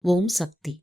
ஓம் சக்தி.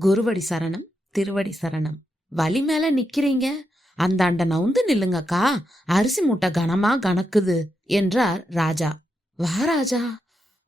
குருவடி சரணம் திருவடி சரணம். வலி மேல நிக்கிறீங்க? அந்தாண்ட நவுந்து நில்லுங்கக்கா. அரிசி மூட்டை கனமா கணக்குது என்றார் ராஜா. வாராஜா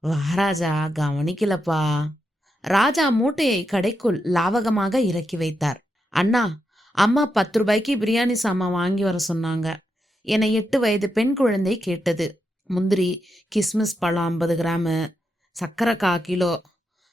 வாராஜா கவனிக்கலப்பா. ராஜா மூட்டையை கடைக்குள் லாவகமாக இறக்கி வைத்தார். அண்ணா அம்மா பத்து ரூபாய்க்கு பிரியாணி சாமான் வாங்கி வர சொன்னாங்க. என எட்டு வயது பெண் குழந்தை கேட்டது. முந்திரி கிஸ்மிஸ் பழம் ஐம்பது கிராமு சக்கரைக்கா கிலோ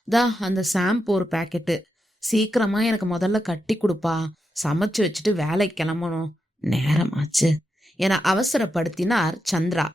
தா அந்த ஷாம்பு ஒரு பாக்கெட்டு. சீக்கிரமா எனக்கு முதல்ல கட்டி கொடுப்பா. சமைச்சு வச்சுட்டு வேலைக்கு கிளம்பணும். நேரமாச்சு. என அவசரப்படுத்தினார் சந்திரா.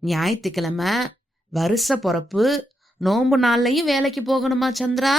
ஞாயிற்றுக்கிழமை வருஷ பொறப்பு நோன்பு நாள்லையும் வேலைக்கு போகணுமா சந்திரா?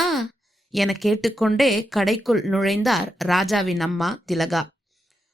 என கேட்டுக்கொண்டே கடைக்குள் நுழைந்தார் ராஜாவின் அம்மா திலகா.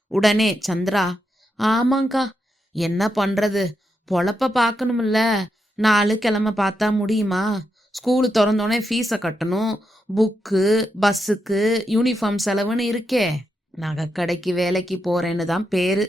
உடனே சந்திரா ஆமாங்க்கா என்ன பண்றது? பொழப்ப பார்க்கணும்ல நாலு கிழமை பார்த்தா முடியுமா? ஸ்கூலு திறந்தோடனே ஃபீஸை கட்டணும். புக்கு பஸ்ஸுக்கு யூனிஃபார்ம் செலவுன்னு இருக்கே. நகைக்கடைக்கு வேலைக்கு போறேன்னு தான் பேரு.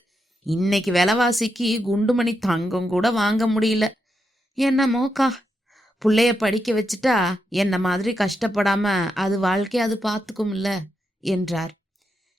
இன்னைக்கு விலைவாசிக்கு குண்டுமணி தங்கம் கூட வாங்க முடியல. என்னமோக்கா? பிள்ளைய படிக்க வச்சுட்டா என்ன மாதிரி கஷ்டப்படாம அது வாழ்க்கைய அது பார்த்துக்கும்ல என்றார்.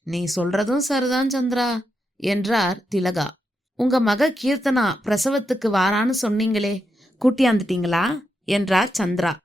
நீ சொல்றதும் சரிதான் சந்திரா என்றார் திலகா. உங்க மக கீர்த்தனா பிரசவத்துக்கு வாரான்னு சொன்னீங்களே. கூட்டியாந்துட்டீங்களா? என்றார் சந்திரா.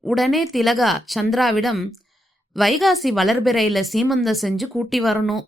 உடனே திலகா சந்திராவிடம் வைகாசி வளர்பிறையில சீமந்தம் செஞ்சு கூட்டி வரணும்.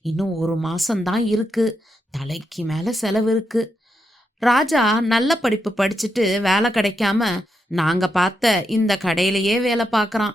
இன்னும் ஒரு மாசம்தான் இருக்கு. தலைக்கு மேல செலவு இருக்கு. ராஜா நல்ல படிப்பு படிச்சுட்டு வேலை கிடைக்காம நாங்க பார்த்த இந்த கடையிலேயே வேலை பார்க்கறான்.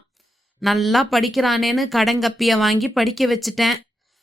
நல்லா படிக்கிறானேன்னு கடங்கப்பிய வாங்கி படிக்க வச்சுட்டேன்.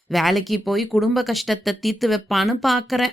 வேலைக்கு போய் குடும்ப கஷ்டத்தை தீர்த்து வைப்பான்னு பாக்குறேன்.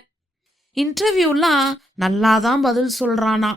இன்டர்வியூலாம் நல்லாதான் பதில் சொல்றானா.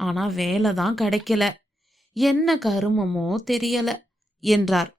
ஆனா வேலை தான் கிடைக்கல. என்ன கருமமோ தெரியல என்றார்.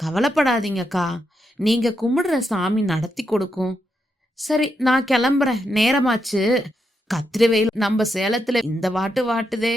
கவலைப்படாதீங்கக்கா. நீங்க கும்பிடுற சாமி நடத்தி கொடுக்கும். சரி நான் கிளம்புறேன். நேரமாச்சு. கத்திரிவேல் நம்ம சேலத்துல இந்த வாட்டு வாட்டுதே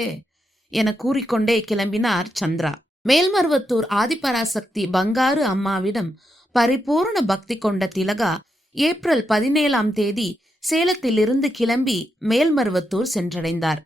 என கூறிக்கொண்டே கிளம்பினார் சந்திரா. மேல்மருவத்தூர் ஆதிபராசக்தி பங்காரு அம்மாவிடம் பரிபூர்ண பக்தி கொண்ட திலகா ஏப்ரல் பதினேழாம் தேதி சேலத்திலிருந்து கிளம்பி மேல்மருவத்தூர் சென்றடைந்தார்.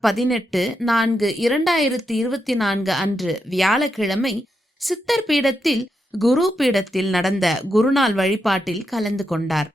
பதினெட்டு நான்கு இரண்டாயிரத்தி இருபத்தி நான்கு அன்று வியாழக்கிழமை சித்தர் பீடத்தில் குரு பீடத்தில் நடந்த குருநாள் வழிபாட்டில் கலந்து கொண்டார்.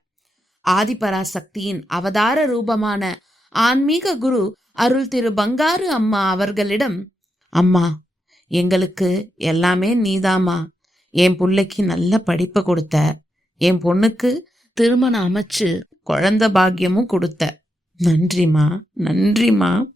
ஆதிபராசக்தியின் அவதார ரூபமான ஆன்மீக குரு அருள் திரு பங்காரு அம்மா அவர்களிடம் அம்மா எங்களுக்கு எல்லாமே நீதாம்மா. என் பிள்ளைக்கு நல்ல படிப்பை கொடுத்த. என் பொண்ணுக்கு திருமணம் அமைச்சு குழந்த பாக்கியமும் கொடுத்த. நன்றிம்மா நன்றிம்மா.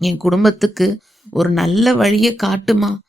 என் குடும்பத்துக்கு ஒரு நல்ல வழியை காட்டுமா?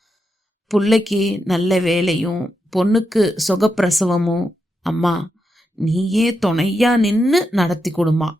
பிள்ளைக்கு நல்ல வேலையும் பொண்ணுக்கு சுகப்பிரசவமும். அம்மா நீயே துணையா நின்று நடத்தி கொடுமா.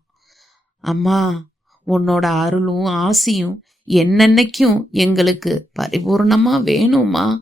அம்மா உன்னோட அருளும் ஆசையும் என்னென்னைக்கும் எங்களுக்கு பரிபூர்ணமா வேணுமா?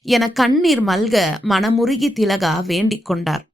என கண்ணீர் மல்க மனமுருகி திலகா வேண்டிக் கொண்டார்.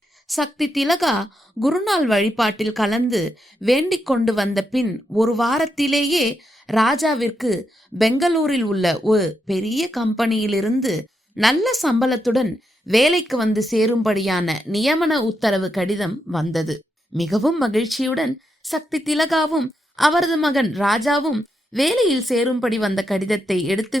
சக்தி திலகா குருநாள் வழிபாட்டில் கலந்து வேண்டிக் கொண்டு வந்த பின் ஒரு வாரத்திலேயே ராஜாவிற்கு பெங்களூரில் உள்ள ஒரு பெரிய கம்பெனியிலிருந்து நல்ல சம்பளத்துடன் வேலைக்கு வந்து சேரும்படியான நியமன உத்தரவு கடிதம் வந்தது. மிகவும் மகிழ்ச்சியுடன் சக்தி திலகாவும் அவரது மகன் ராஜாவும் வேலையில் சேரும்படி வந்த கடிதத்தை எடுத்து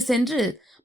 சென்று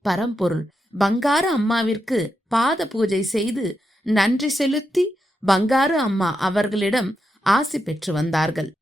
பரம்பொருள் பங்கார அம்மாவிற்கு பாத பூஜை செய்து நன்றி செலுத்தி பங்காரு அம்மா அவர்களிடம் ஆசி பெற்று வந்தார்கள்.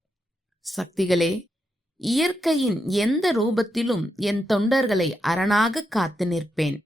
சக்திகளே இயற்கையின் எந்த ரூபத்திலும் என் தொண்டர்களை அரணாக காத்து நிற்பேன்.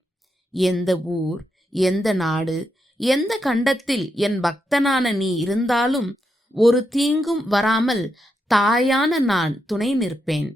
எந்த ஊர் எந்த நாடு எந்த கண்டத்தில் என் பக்தனான நீ இருந்தாலும் ஒரு தீங்கும் வராமல் தாயான நான் துணை நிற்பேன்.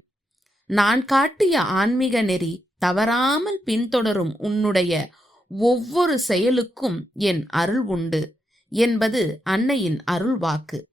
நான் காட்டிய ஆன்மீக நெறி தவறாமல் பின்தொடரும் உன்னுடைய ஒவ்வொரு செயலுக்கும் என் அருள் உண்டு. என்பது அன்னையின் அருள் வாக்கு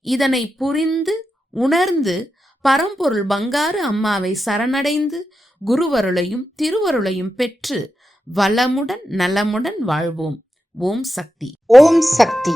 இதனை புரிந்து உணர்ந்து பரம்பொருள் பங்காறு அம்மாவை சரணடைந்து குருவருளையும் திருவருளையும் பெற்று வளமுடன் நலமுடன் வாழ்வோம். ஓம் சக்தி. ஓம் சக்தி.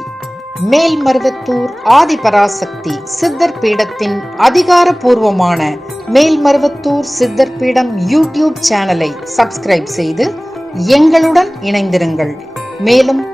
மேல்மருவத்தூர் ஆதிபராசக்தி சித்தர் பீடத்தின் அதிகாரபூர்வமான மேல்மருவத்தூர் சித்தர் பீடம் யூடியூப் சேனலை சப்ஸ்கிரைப் செய்து எங்களுடன் இணைந்திருங்கள். மேலும்